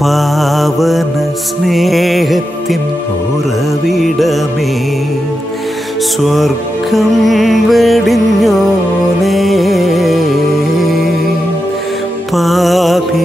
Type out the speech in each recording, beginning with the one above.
പാവന സ്നേഹത്തിൻ ഉറവിടമേ. സ്വർഗം വെടിഞ്ഞോനേ പാപികളാം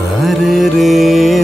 നരരെ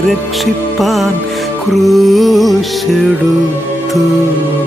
രക്ഷിപ്പാൻ ക്രൂശെടുത്തു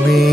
നീ.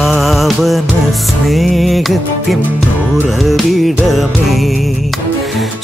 പാവന സ്നേഹത്തിൻ ഉറവിടമേ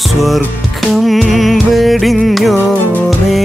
സ്വർഗം വെടിഞ്ഞോനേ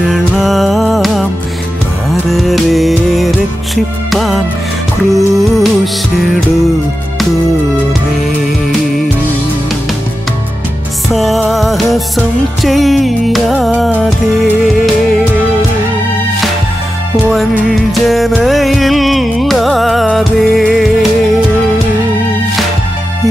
പാപികളാം നരരെ രക്ഷിപ്പാൻ ക്രൂശെടുത്തു നീ. സാഹസം ചെയ്യാതെ വഞ്ചനയില്ലാതെ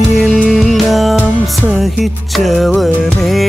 എല്ലാം സഹിച്ചവനേ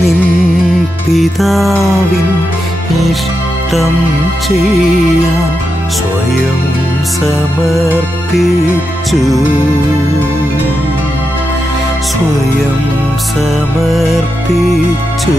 നിൻ പിതാവിൻ ഇഷ്ടം ചെയ്യാൻ സ്വയം സമർപ്പിച്ചു. സ്വയം സമർപ്പിച്ചു.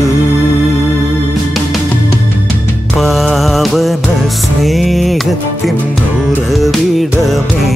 പാവന സ്നേഹത്തിൻ ഉറവിടമേ.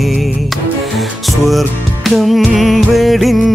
സ്വർഗം വെടിഞ്ഞോനേ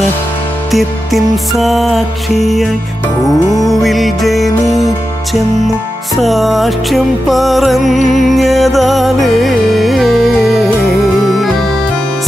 സത്യത്തിൻ സാക്ഷിയായി ഭൂവിൽ ജനിച്ചെന്നു സാക്ഷ്യം പറഞ്ഞതാലേ.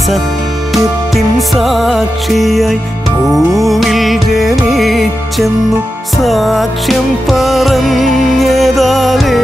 സത്യത്തിൻ സാക്ഷിയായി ഭൂവിൽ ജനിച്ചെന്നു സാക്ഷ്യം പറഞ്ഞതാലേ.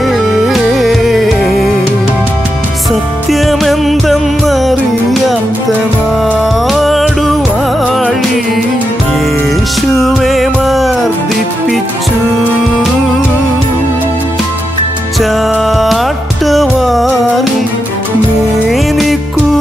സത്യമെന്തെന്നറിയാത്ത മർദ്ദിപ്പിച്ചു ചാട്ടവാറി മേനിക്കുരുങ്ങി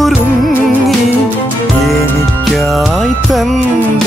എനിക്കായി തൻ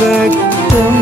രക്തം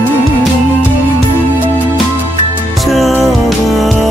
ചാവായൊഴുകി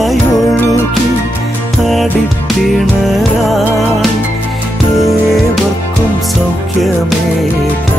ഏവർക്കും സൗഖ്യമേക.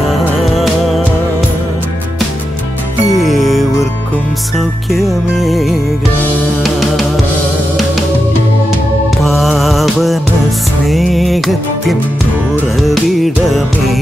ഏവർക്കും സൗഖ്യമേക. പാവന സ്നേഹത്തിൻ ഉറവിടമേ.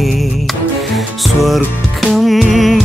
സ്വർഗം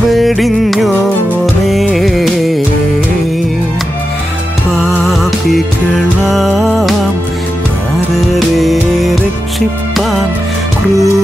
വെടിഞ്ഞോനേ പാപികളാം നരരെ രക്ഷിപ്പാൻ ക്രൂശെടുത്തു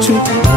to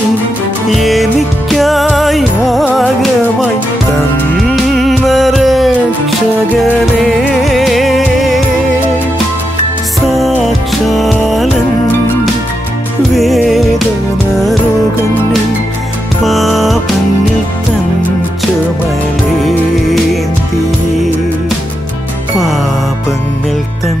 പാപങ്ങൾ തൻ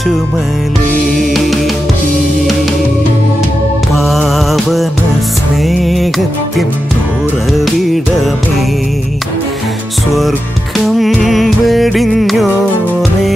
ചുമലേ പാവന സ്നേഹത്തിൻ ഉറവിടമേ. സ്വർഗം വെടിഞ്ഞോനേ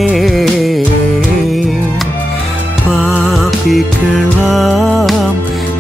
പാപികളാം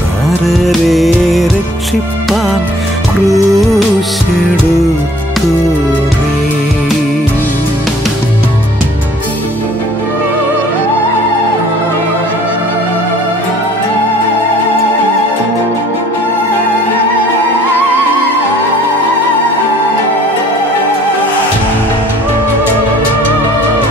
നരരെ രക്ഷിപ്പാൻ ക്രൂശെടുത്തു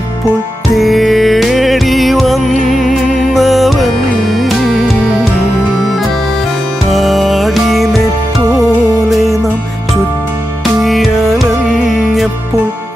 ചുറ്റിയലഞ്ഞപ്പോൾ തേടി വന്നവൻ ആടിനെ പോലെ നാം ചുറ്റിയലഞ്ഞപ്പോൾ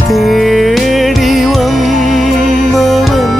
തേടി വന്നവൻ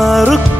അറുക്കപ്പെട്ട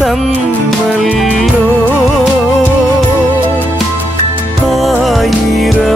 തന്നല്ലോ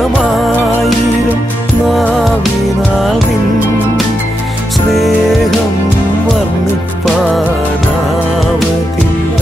ആയിരമായിരം നാവിനാൽ നിൻ സ്നേഹം വർണിപ്പാനാവതില്ല.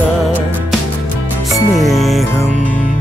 സ്നേഹം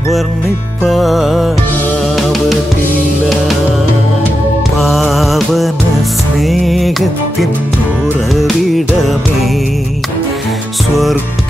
വർണിപ്പാനാവതില്ല. പാവന സ്നേഹത്തിൻ ഉറവിടമേ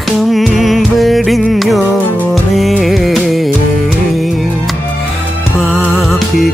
സ്വർഗം വെടിഞ്ഞോനേ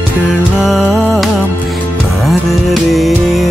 പാപികളാം നരരെ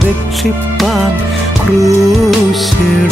രക്ഷിപ്പാൻ ക്രൂശെടുത്തു.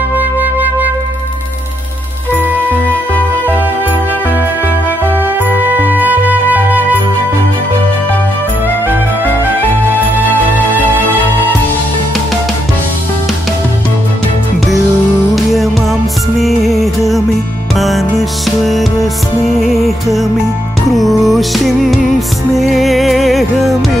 സ്നേഹമേ.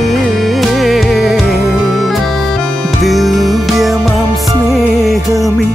ദിവ്യമാം സ്നേഹമേ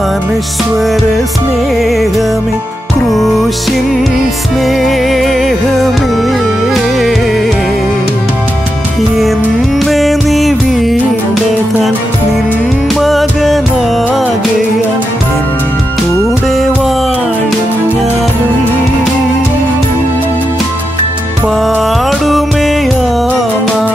അനശ്വര സ്നേഹമേ ക്രൂശിൻ സ്നേഹമേ. എന്നെ നീ വീണ്ടതാൽ നിൻ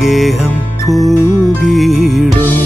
സ്വർഗഗേഹം പൂകിടും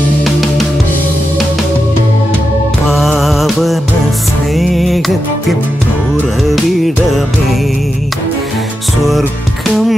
പാവന സ്നേഹത്തിൻ ഉറവിടമേ സ്വർഗം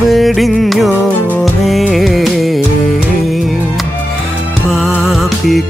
വെടിഞ്ഞോനേ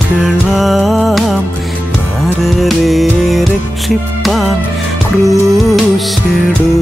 പാപികളാം നരരെ രക്ഷിപ്പാൻ ക്രൂശെടുത്തു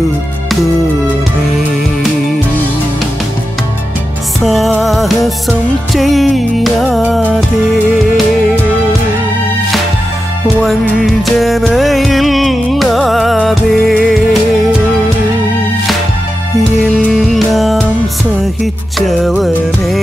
സഹിച്ചവനേ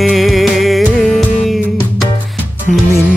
നിൻ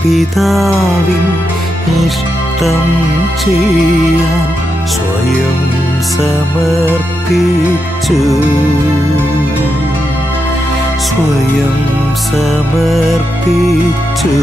പിതാവിൻ ഇഷ്ടം ചെയ്യാൻ സ്വയം സമർപ്പിച്ചു. സ്വയം സമർപ്പിച്ചു.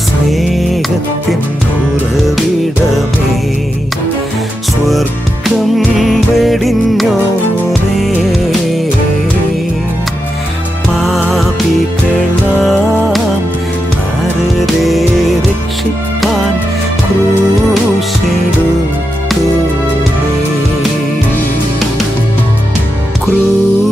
സ്നേഹത്തിൻ ഉറവിടമേ സ്വർഗ വെടിഞ്ഞോ